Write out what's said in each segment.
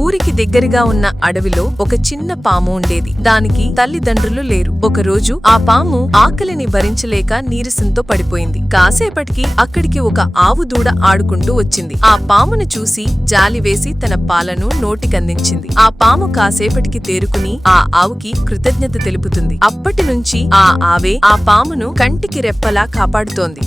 ഊരി ఇంటికి దగ్గరగా ఉన్న అడవిలో ఒక చిన్న పాము ఉండేది. దానికి తల్లిదండ్రులు లేరు. ఒకరోజు ఆ పాము ఆకలిని భరించలేక నీరసంతో పడిపోయింది. కాసేపటికి అక్కడికి ఒక ఆవు దూడ ఆడుకుంటూ వచ్చింది. ఆ పామును చూసి జాలి వేసి తన పాలను నోటికందించింది. ఆ పాము కాసేపటికి తేరుకుని ఆ ఆవుకి కృతజ్ఞత తెలుపుతుంది. అప్పటి నుంచి ఆ ఆవే ఆ పామును కంటికి రెప్పలా కాపాడుతోంది.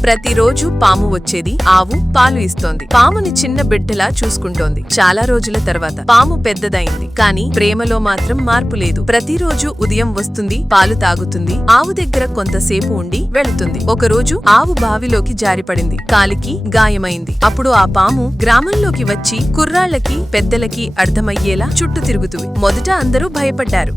ప్రతిరోజు పాము వచ్చేది ఆవు పాలు ఇస్తోంది. పాముని చిన్న బిడ్డలా చూసుకుంటోంది. చాలా రోజుల తర్వాత పాము పెద్ద పెద్దదైంది. కానీ ప్రేమలో మాత్రం మార్పు లేదు. ప్రతిరోజు ఉదయం వస్తుంది పాలు తాగుతుంది ఆవు దగ్గర కొంతసేపు ఉండి వెళుతుంది. ఒకరోజు ఆవు బావిలోకి జారిపడింది. కాలికి గాయమైంది. అప్పుడు ఆ పాము గ్రామంలోకి వచ్చి కుర్రాళ్ళకి పెద్దలకి అర్థమయ్యేలా చుట్టూ తిరుగుతుంది. మొదట అందరూ భయపడ్డారు.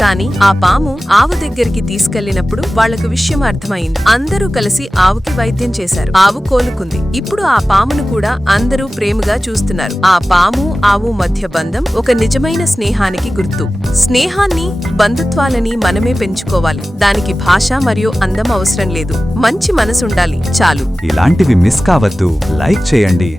కానీ ఆ పాము ఆవు దగ్గరికి తీసుకెళ్ళినప్పుడు వాళ్ళకు విషయం అర్థమైంది. అందరూ కలిసి ఆవుకి వైద్యం చేశారు. ఆవు కోలుకుంది. ఇప్పుడు ఆ పామును కూడా అందరూ ప్రేమగా చూస్తున్నారు. ఆ పాము ఆవు మధ్య బంధం ఒక నిజమైన స్నేహానికి గుర్తు. స్నేహాన్ని బంధుత్వాలని మనమే పెంచుకోవాలి. దానికి భాష మరియు అందం అవసరం లేదు. మంచి మనసుండాలి. చాలు. ఇలాంటివి మిస్ కావద్దు. లైక్ చేయండి.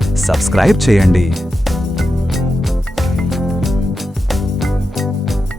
సబ్స్క్రైబ్ చేయండి.